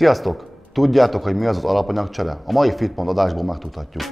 Sziasztok! Tudjátok, hogy mi az az alapanyagcsere? A mai Fitpont adásból megtudhatjuk.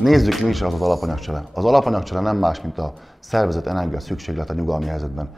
Nézzük, mi is az az alapanyagcsere. Az alapanyagcsere nem más, mint a szervezet energia szükséglete nyugalmi helyzetben.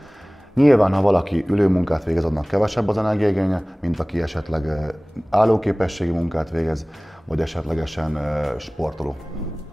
Nyilván, ha valaki ülőmunkát végez, annak kevesebb az energiaigénye, mint aki esetleg állóképességi munkát végez, vagy esetlegesen sportoló.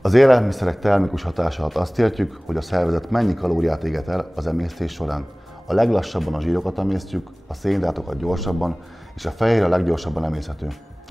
Az élelmiszerek termikus hatása alatt azt értjük, hogy a szervezet mennyi kalóriát éget el az emésztés során. A leglassabban a zsírokat emésztjük, a szénhidrátokat gyorsabban, és a fehér a leggyorsabban emészhető.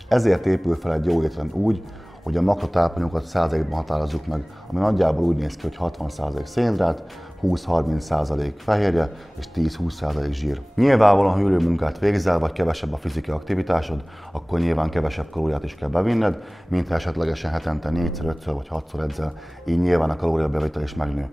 Ezért épül fel egy jó étrend úgy, hogy a makrotápanyagokat százalékban határozzuk meg, ami nagyjából úgy néz ki, hogy 60% szénhidrát, 20-30% fehérje és 10-20% zsír. Nyilvánvalóan, ha ülő munkát végzel, vagy kevesebb a fizikai aktivitásod, akkor nyilván kevesebb kalóriát is kell bevinned, mint ha esetlegesen hetente 4-szer, 5 vagy 6-szor edzel, így nyilván a kalóriabevitel is megnő.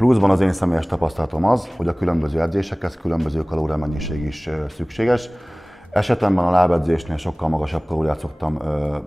Pluszban az én személyes tapasztalatom az, hogy a különböző edzésekhez különböző kalóriamennyiség is szükséges. Esetemben a lábedzésnél sokkal magasabb kalóriát szoktam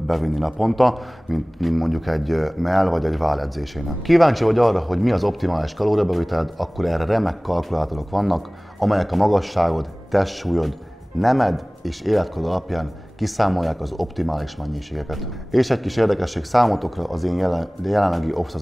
bevinni naponta, mint, mint mondjuk egy mell vagy egy válledzésének. Kíváncsi vagy arra, hogy mi az optimális kalóriabeviteled, akkor erre remek kalkulátorok vannak, amelyek a magasságod, testsúlyod, nemed és életkod alapján kiszámolják az optimális mennyiségeket. És egy kis érdekesség számotokra az én jelen, jelenlegi off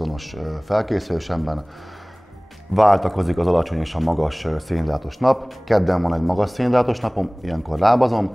felkészülésemben, váltakozik az alacsony és a magas szénhidrátos nap. Kedden van egy magas szénhidrátos napom, ilyenkor lábazom,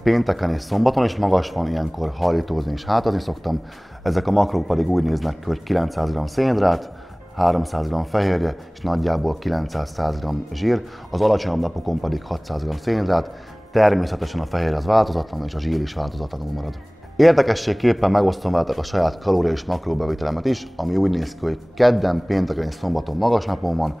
pénteken és szombaton is magas van, ilyenkor hajlítózni és hátazni szoktam. Ezek a makrók pedig úgy néznek ki, hogy 900 g szénhidrát, 300 g fehérje és nagyjából 900 g zsír, az alacsonyabb napokon pedig 600 g szénhidrát, természetesen a fehér az változatlan és a zsír is változatlanul marad. Érdekességképpen megosztom veletek a saját kalória és makróbevitelemet is, ami úgy néz ki, hogy kedden, pénteken és szombaton magas napon van,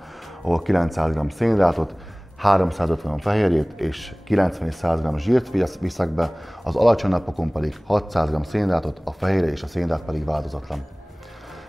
ahol 900 g szénhidrátot, 350 fehérjét és 90 és 100 g zsírt viszek be, az alacsony napokon pedig 600 g szénhidrátot, a fehérje és a szénhidrát pedig változatlan.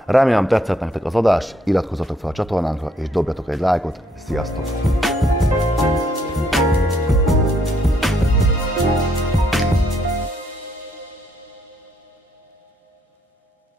Remélem tetszett nektek az adás, iratkozzatok fel a csatornánkra és dobjatok egy lájkot, sziasztok!